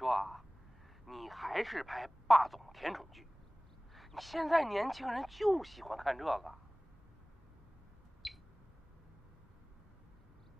说啊，你还是拍霸总甜宠剧。你现在年轻人就喜欢看这个。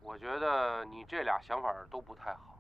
我觉得你这俩想法都不太好。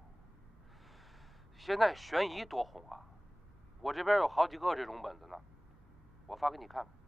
现在悬疑多红啊，我这边有好几个这种本子呢，我发给你看看。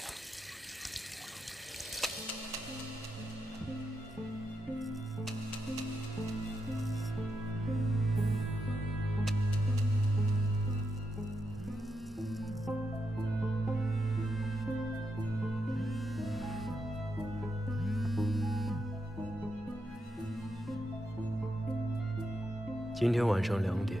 今天晚上两点，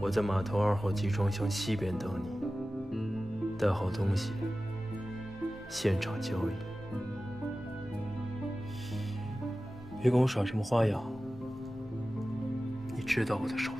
我在码头二号集装箱西边等你。带好东西，现场交易。别跟我耍什么花样，你知道我的手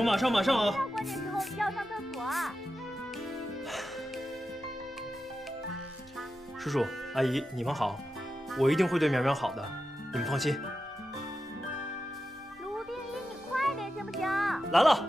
我马上马上啊到关键时候要上厕所啊。叔叔阿姨，你们好，我一定会对苗苗好的，你们放心。卢冰一，你快点行不行？来了。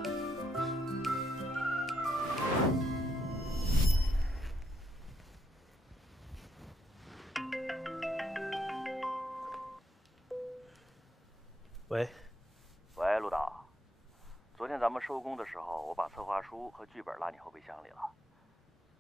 昨天咱们收工的时候，我把策划书和剧本拉你后备箱里了。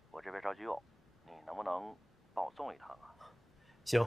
我这边着急用，你能不能帮我送一趟啊？行。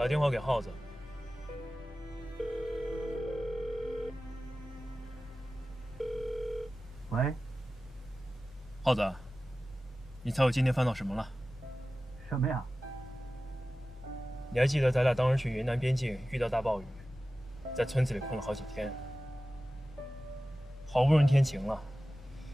打电话给耗子。喂，耗子，你猜我今天翻到什么了？什么呀？你还记得咱俩当时去云南边境遇到大暴雨，在村子里困了好几天，好不容易天晴了，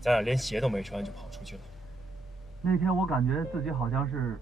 咱俩连鞋都没穿就跑出去了。那天我感觉自己好像是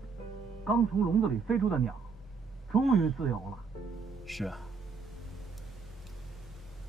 刚从笼子里飞出的鸟，终于自由了。是啊，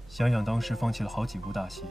想想当时放弃了好几部大戏，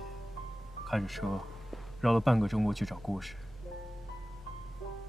开着车绕了半个中国去找故事，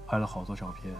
拍了好多照片，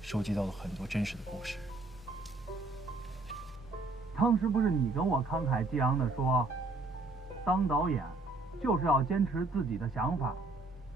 收集到了很多真实的故事。当时不是你跟我慷慨激昂地说，当导演就是要坚持自己的想法，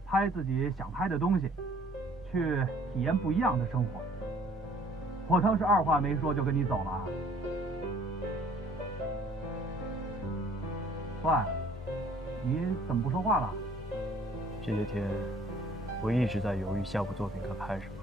拍自己想拍的东西，去体验不一样的生活。我当时二话没说就跟你走了。喂，你怎么不说话了？这些天，我一直在犹豫下部作品该拍什么。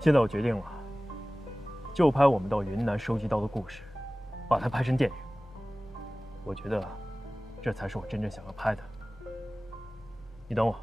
现在我决定了，就拍我们到云南收集到的故事，把它拍成电影。我觉得，这才是我真正想要拍的。你等我，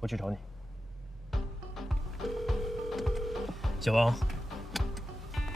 我去找你。小王，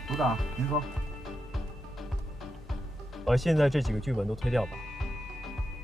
组长，您说。把现在这几个剧本都推掉吧，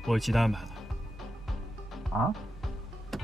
我有其他安排了。啊，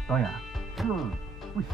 导演，这不行。